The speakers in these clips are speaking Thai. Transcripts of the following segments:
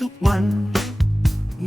ทุกวัน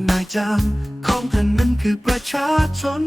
นายจ้างของท่านนั้นคือประชาชน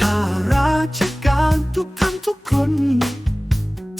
ข้าราชการทุกท่านทุกคน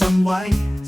จำไว้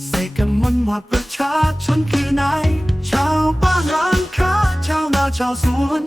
ใส่กันมันว่าประชาชนคือนาย ชาวบ้านร้านค้าชาวนาชาวสวน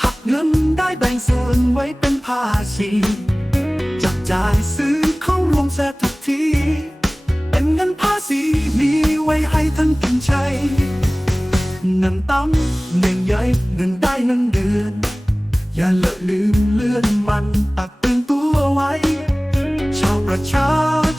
หักเงินได้แบ่งส่วนไว้เป็นภาษีจับจ่ายซื้อเข้ารวมแสทุกทีเป็นเงินภาษีมีไว้ให้ท่านกินใช้ เงินตั้มเงินใหญ่เงินได้เงินเดือน อย่าเลอะลืมเลื่อนมันตักเตือนตัวไว้ ชาวประชา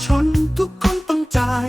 ชนทุกคนต้องจ่าย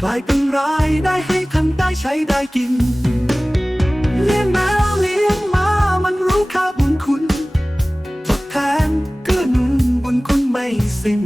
กลายเป็นรายได้ให้ท่านได้ใช้ได้กิน เลี้ยงแมวเลี้ยงมามันรู้ค่าบุญคุณทดแทนเกื้อหนุนบุญคุณไม่สิ้น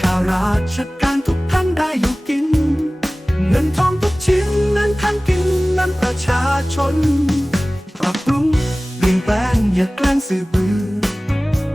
ข้าราชการ ชน ปรับปรุงเปลี่ยนแปลงอย่าแกล้งสื่อบือ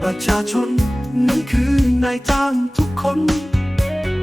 ประชาชนนั้นคือนายจ้างทุกคน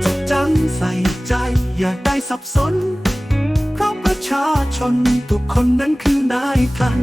จดจำใส่ใจอย่าได้สับสน เพราะประชาชนทุกคนนั้นคือนายท่าน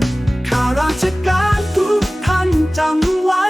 ข้าราชการทุกท่านจำไว้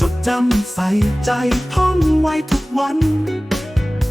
จดจำใส่ใจท่องไว้ทุกวัน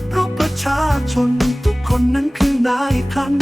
เพราะประชาชนทุกคนนั้นคือนายท่าน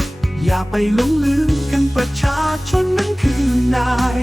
อย่าไปหลงลืมกันประชาชนนั้นคือนาย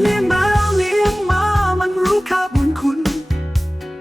เลี้ยงแมวเลี้ยงหมามันรู้ค่าบุญคุณ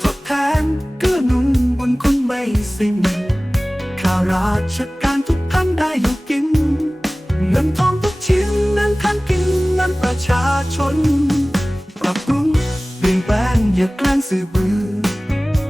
ทดแทนเกื้อหนุนบุญคุณไม่สิ้น อย่าแกล้งสื่อบือ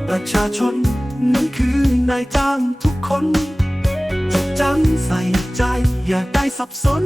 ประชาชนนั้นคือนายจ้างทุกคนจดจำใส่ใจอย่าได้สับสน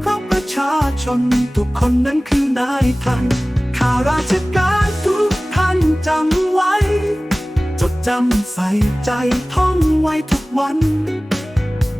เพราะประชาชนทุกคนนั้นคือนายท่านข้าราชการทุกท่านจำไว้ จดจำใส่ใจท่องไว้ทุกวัน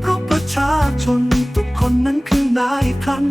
เพราะประชาชนทุกคนนั้นคือนายท่าน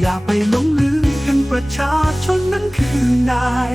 อย่าไปหลงลืม ชาชนนั้นคือนาย